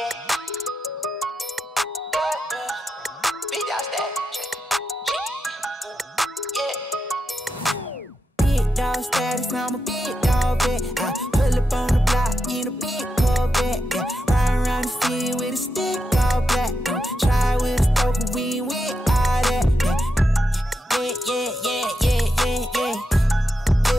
Be Beat that.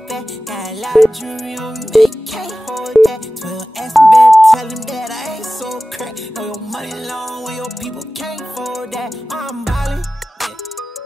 Back. Got a lot of jewelry on me, can't hold that. Twelve asking better, tell him that I ain't so crack. Know your money long when your people can't afford that. I'm ballin'. Yeah.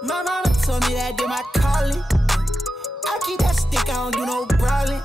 My mama told me that did my calling. I keep that stick, I don't do no brawling.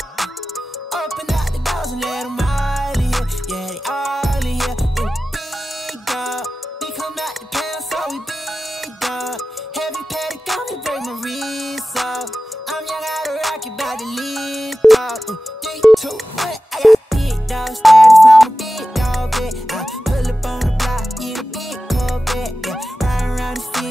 Open out the doors and let them all in. Yeah, they all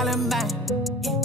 Columbine. Yeah.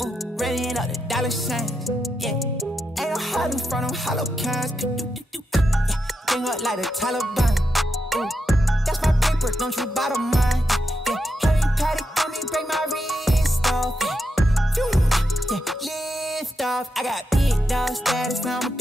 Ooh, running up the dollar signs. Yeah. Ain't no hiding from them hollow cans. Yeah. Bring up like the Taliban. Ooh. That's my paper, don't you bottom mine. Yeah. Heavy Patek on me, break my wrist off. Yeah. Yeah, lift off. I got big dog status, I'm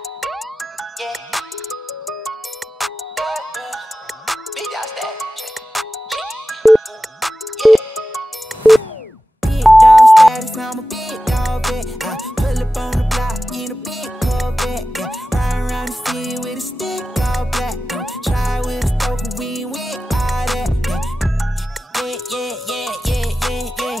Yeah, yeah, yeah, yeah,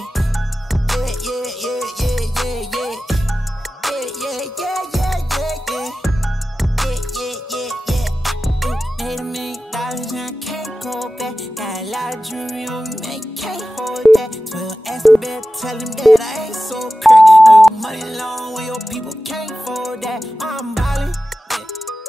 yeah, yeah. Yeah, yeah, yeah, yeah, yeah, yeah. Yeah, yeah, yeah, yeah. Made a million dollars and I can't go back. Got a lot of jewelry on me, can't hold that. Twelve asking better, tell him that I ain't so crack. Know your money long when your people can't that. I'm ballin'.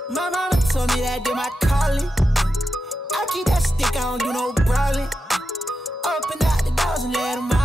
My mama told me that did my calling. I keep that stick, I don't do no brawling. brasileiro, mas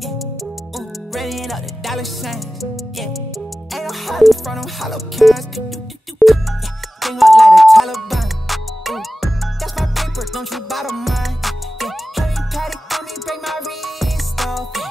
Yeah. Ooh, running up the dollar signs. Yeah. Ain't no hiding from them hollow cans. Yeah. Bring up like the Taliban. Ooh, that's my paper, don't you bottom mine. Yeah. Heavy Patek on me, break my wrist off. Yeah.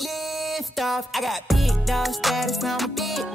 Yeah, lift off. I got big dog status, I'm a big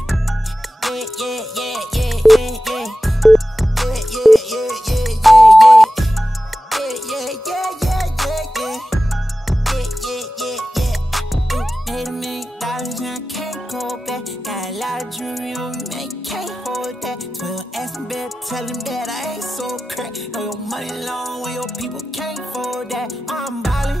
hold. Got a lot of jewelry on me, can't hold that. 12 ass in bed, tell him that I ain't so crack. Know your money long when your people can't afford that. I'm ballin'.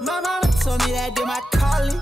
My mama told me that they my calling.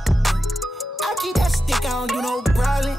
I keep that stick, I don't do no brawling.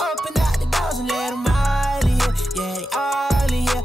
Open out the doors and let them all in here. Yeah, they all in here.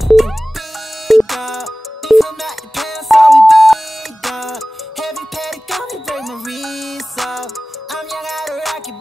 Big dog. They come out the pants, so we big dog.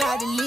Out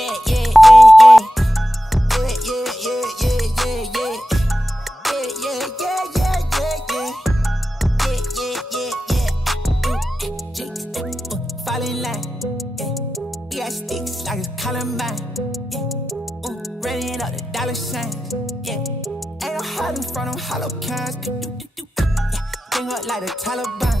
Like the Taliban.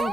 Ooh,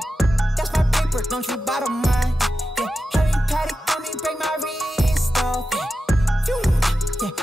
that's my paper, don't you bottom mine. Yeah. Heavy Patek on me, break my wrist off. Yeah.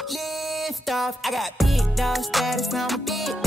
Yeah, lift off. I got big dog status, I'm a big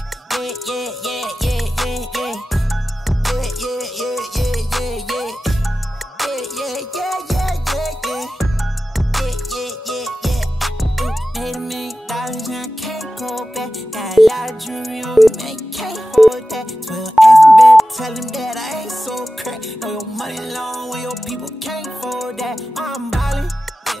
that. Twelve ask him better, tell him that I ain't so crack. Know your money long when your people can't afford that. I'm ballin', yeah.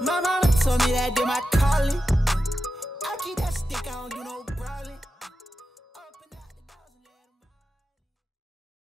My mama told me that did my.